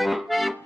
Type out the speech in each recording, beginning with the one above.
Música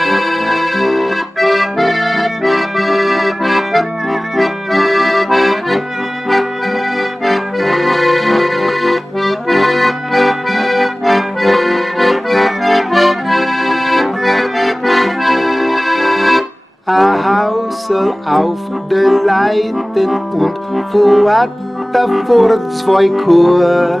Hausel auf de Leiten und Fuata vor zwei Kur.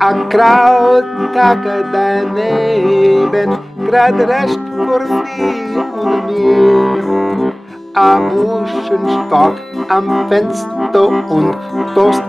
A Krautacke daneben, grad recht vor dir und mir. A Buschenstock am Fenster und das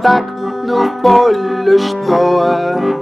You Bolle streuen.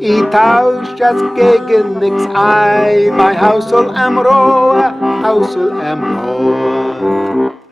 Ich tausch das gegen nix ein, mein Hausel am Rohe, Hausel am Rohe.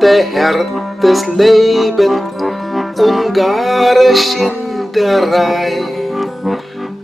Der Herd des Lebens ungare Schinderei.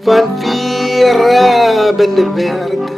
Wann wir haben wird,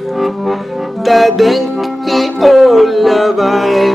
da denk ich allebei,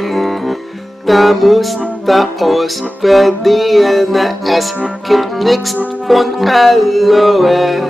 da muss da aus verdienen, es gibt nichts von Aloe.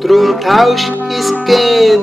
Truntaus is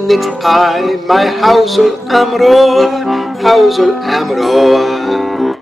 next I, my household Amroa, household Amroa.